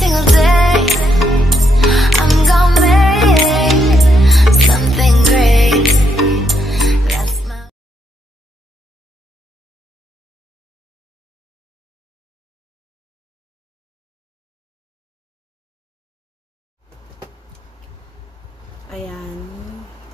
single day. I'm gonna make something great. That's my. Ayan,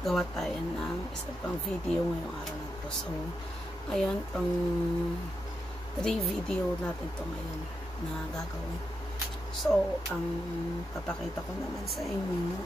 gawa tayo ng isa pang video ngayong araw na to. So, ayun, pang 3 video natin to ngayon na gagawin. So, ang papakita ko naman sa inyo,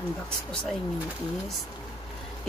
unbox ko sa inyo is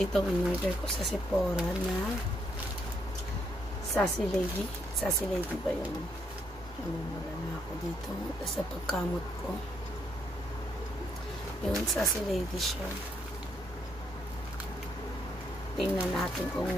itong in-order ko sa Sephora na Sassy Lady. Sassy Lady ba yun? Namumula na ako dito. Sa pagkamot ko. Yun, Sassy Lady siya. Tingnan natin kung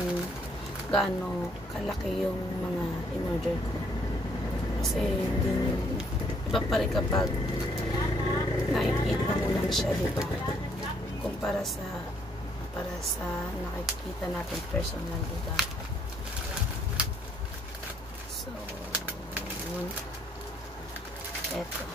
gaano kalaki yung mga in-order ko. Kasi hindi nyo, iba pa rin kapag nakikita mo lang siya, di ba? Kumpara sa para sa nakikita natin personal, di ba? So, yun. Eto.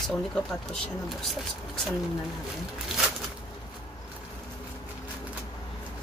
So, hindi ko pa ito siya nabuksan. So, buksan muna natin.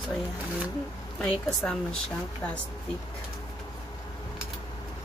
So, yan. May kasama siyang plastic.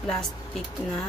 Plastic na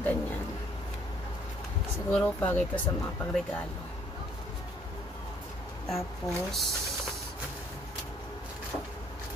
ganyan. Siguro bagay ka sa mga pangregalo. Tapos,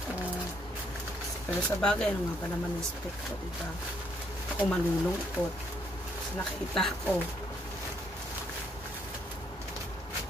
uh, pero sa bagay, ano nga ba naman yung spec ko, diba? Ako malulungkot. Kasi nakita ko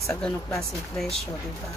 sa ganong klaseng presyo, diba?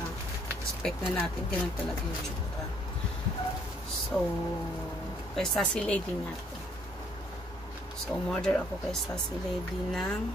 Expect na natin, ganun talaga yung. So, kay Sassy Lady nga to. So, umorder ako kay Sassy Lady ng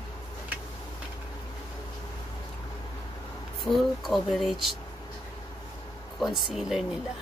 full coverage concealer nila.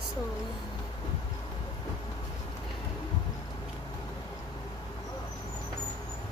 So, yan.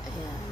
Ayan.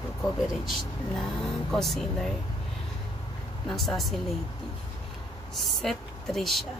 Full coverage ng concealer ng Sassy Lady. Set 3 siya.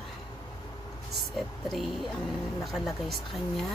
Set 3 ang nakalagay sa kanya.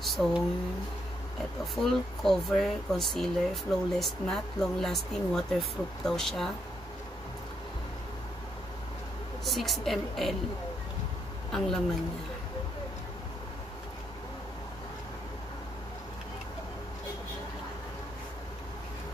So, ito, full cover concealer, flawless matte, long-lasting, waterproof daw siya. 6 ml ang laman niya.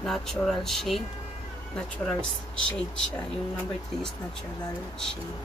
Natural shade. Natural shade siya. Yung number 3 is natural shade.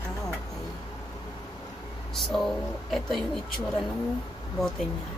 Ah, okay. So, ito yung itsura ng bote niya.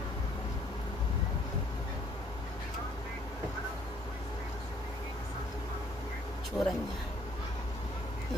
Itsura niya.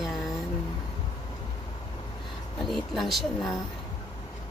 Yan. Maliit lang siya na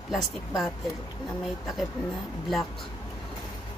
plastic bottle na may takip na black.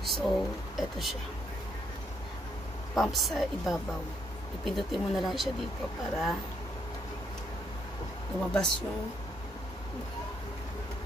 So, ito siya. Pump sa ibabaw. Ipindutin mo na lang siya dito para lumabas yung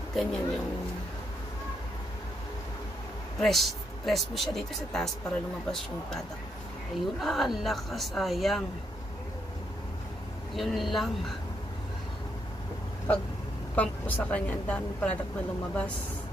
ganyan yung press press mo siya dito sa taas para lumabas yung product. Ayun, ah, lakas, sayang. Yun lang. Pag pump ko sa kanya, ang daming product na lumabas.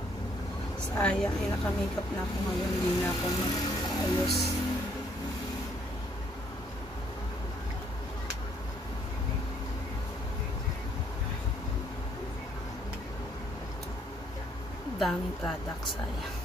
Sayang, eh, naka-makeup na ako ngayon, hindi na ako mag-ayos. daming product sayang.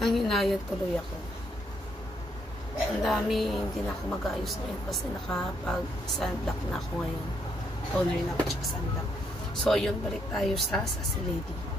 Nanginayad tuloy ako. Ang dami hindi na ako mag-ayos ngayon kasi nakapag sunblock na ako ngayon. Toner na ako sunblock so yun balik tayo sa Sassy Lady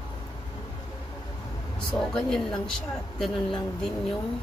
so ganyan lang siya at ganun lang din yung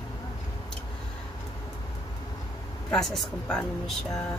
process kung paano mo siya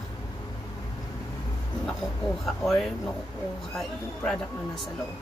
makukuha or makukuha yung product na nasa loob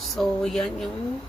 So, yan yung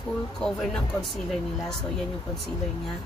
full cover ng concealer nila. So, yan yung concealer niya.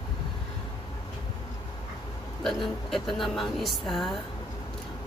Ganun, ito namang isa,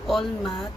all matte,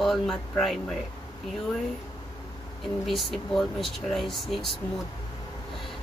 all matte primer. Pure, invisible, moisturizing, smooth.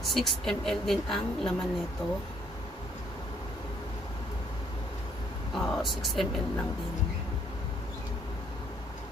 6 ml din ang laman nito. Oo, 6 ml lang din.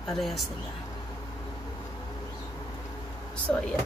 Pareha sila. So, ayan.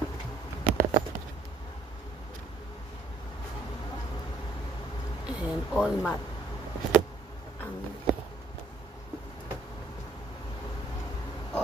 And all matte. Ang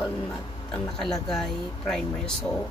all matte ang nakalagay primer. So,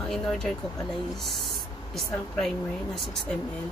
ang in-order ko pala is isang primer na 6 ml,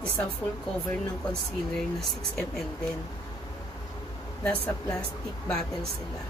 isang full cover ng concealer na 6 ml din. Nasa plastic bottle sila.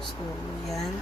So, yan.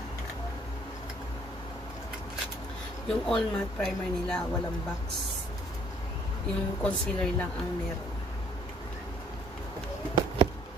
Yung all matte primer nila, walang box. Yung concealer lang ang meron.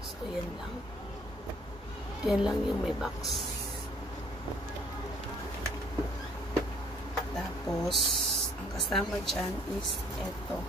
So, yan lang. Yan lang yung may box. Tapos, ang kasama dyan is eto.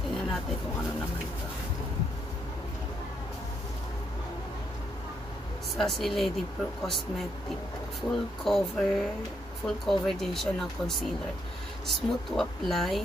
Tingnan natin kung ano naman to. Sassy Lady Pro Cosmetic. Full cover, full cover din siya ng concealer. Smooth to apply.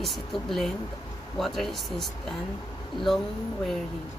Easy to blend. Water resistant. Long wearing.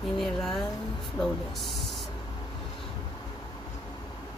Mineral flawless.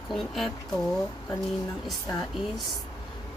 Kung eto, kaninang isa is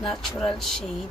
natural shade.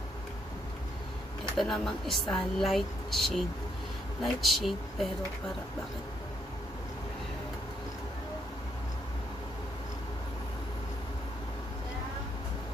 Ito namang isa, light shade. Light shade, pero para, bakit?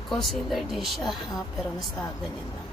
Concealer din siya, ha? Pero nasa ganyan lang.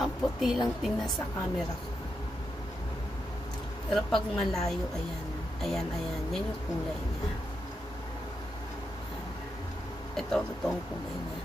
Ang puti lang tingnan sa camera ko. Pero pag malayo, ayan. Ayan, ayan. Yan yung kulay niya. Ito ang totoong kulay niya.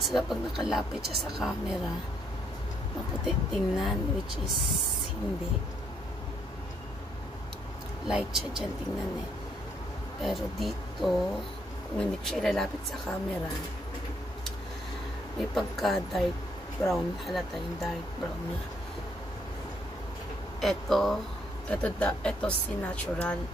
Kasi kapag nakalapit siya sa camera, maputi tingnan, which is hindi. Light siya dyan tingnan eh. Pero dito, kung hindi siya ilalapit sa camera, may pagka dark brown. Halata yung dark brown niya. Ito, ito, da, ito si natural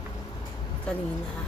kanina.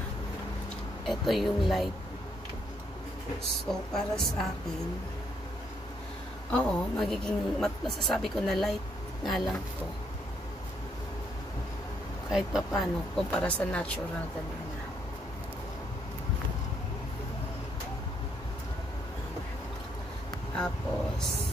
Ito yung light So, para sa akin, oo, magiging, masasabi ko na light nga lang to. Kahit pa paano, kumpara sa natural kanina. Tapos,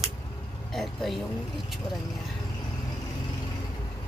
eto yung itsura niya.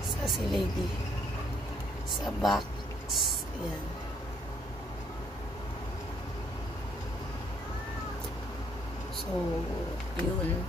Sa si lady. Sa box, yan. So, yun.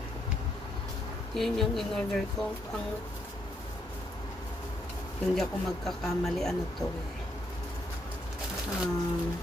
Yun yung in-order ko. Ang hindi ako magkakamali. Ano to eh. Um,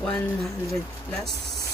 100 plus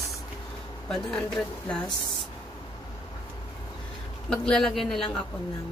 100 plus maglalagay na lang ako ng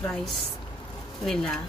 price nila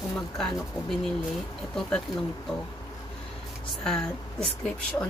kung magkano ko binili itong tatlong to sa description.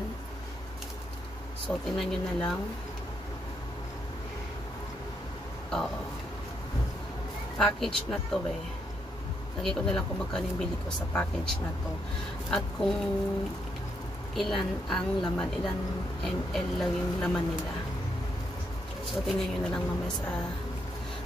So, tingnan nyo na lang. Oo. Package na to eh. Lagi ko na lang kung magkano yung bili ko sa package na to. At kung ilan ang laman, ilan ml lang yung laman nila. So, tingnan nyo na lang mamaya sa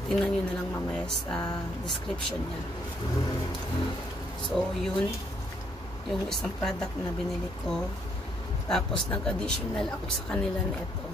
tingnan nyo na lang mamaya sa description niya. So, yun yung isang product na binili ko. Tapos, nag-additional ako sa kanila na ito.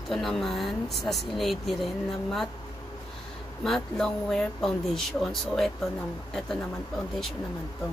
Ito naman, sa si Lady rin, na matte, matte longwear foundation. So, ito, na, ito naman, foundation naman to.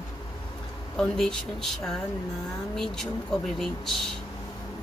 Foundation siya na medium coverage.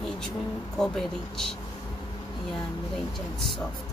Medium coverage. Ayan, Radiant Soft.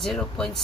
0.6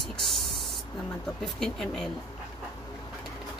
naman to. 15 ml.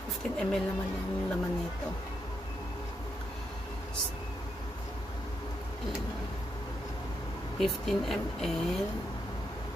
15 ml naman yung laman nito. Ayan. 15 ml.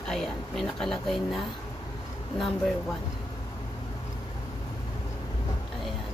Ayan. May nakalagay na number 1. Ayan.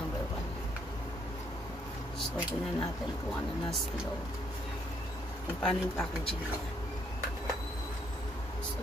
Number 1. So, tingnan natin kung ano nasa loob. Kung paano yung packaging niya. So,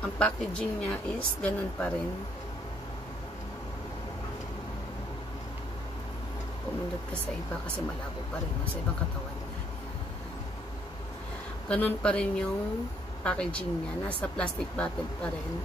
ang packaging niya is ganun pa rin. Pumindot ka sa iba kasi malabo pa rin sa ibang katawan niya. Ganun pa rin yung packaging niya. Nasa plastic bottle pa rin.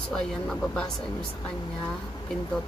So, ayan, mababasa nyo sa kanya. Pindot.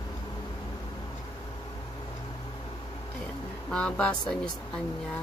Ayan. Mababasa nyo sa kanya.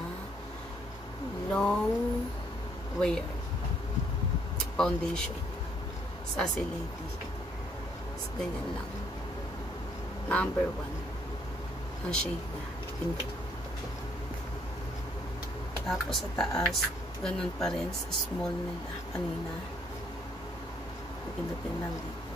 Long wear. Foundation. Sassy Lady. So, ganyan lang. Number one. Ang shade niya. Pindot. Tapos sa taas, ganun pa rin sa small nila kanina. Pindutin lang dito.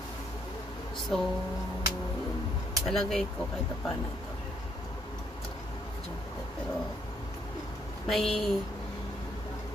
So, yun. Talagay ko kahit pa na ito. Medyo puti. Pero, may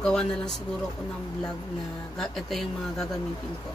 gawa na lang siguro ko ng vlog na ito yung mga gagamitin ko.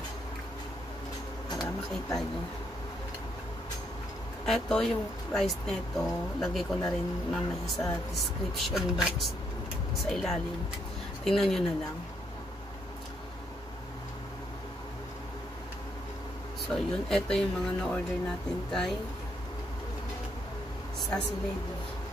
Para makita nyo. Ito yung price nito. Lagay ko na rin mamaya sa description box sa ilalim. Tingnan nyo na lang. So, yun. Ito yung mga na-order natin kay Sassy Lady.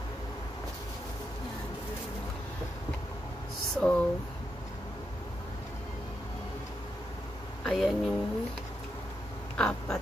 So, ayan yung apat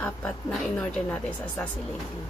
apat na in-order natin sa Sassy Lady.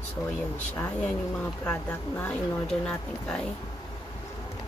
So, yan siya. Yan yung mga product na in-order natin kay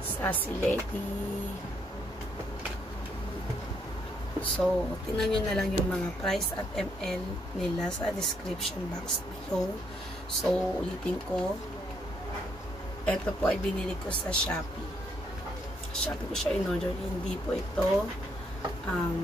Sassy Lady. So, tingnan nyo na lang yung mga price at ML nila sa description box below. So, ulitin ko. Ito po ay binili ko sa Shopee. Shopee ko siya in-order. Hindi po ito um,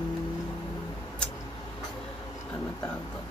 ano tawag doon?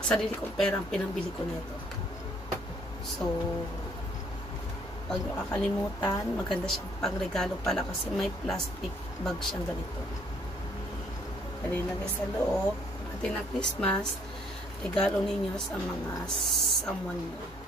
Sarili kong perang pinambili ko nito. So, pag nyo kakalimutan, maganda siyang pangregalo pala kasi may plastic bag siyang ganito. Dali lagay sa loob. Pati na Christmas, regalo ninyo sa mga someone nyo.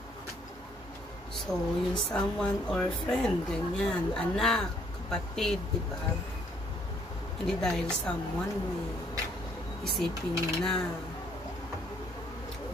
So, yung someone or friend, ganyan, anak, kapatid, di ba? Hindi dahil someone, may isipin nyo na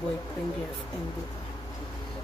boyfriend, girlfriend, di ba?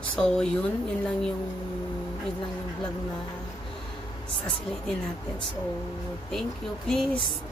So, yun, yun lang yung yun lang yung vlog na sasilidin natin. So, thank you. Please,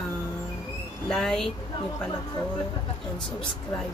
uh, like nyo pala to and subscribe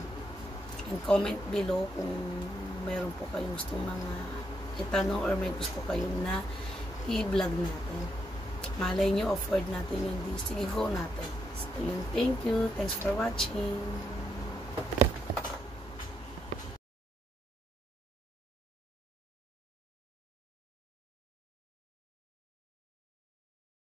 and comment below kung meron po kayong gustong mga itanong or may gusto kayong na i-vlog natin. Malay nyo, afford natin yung di. Sige, go natin. So, yun, thank you. Thanks for watching.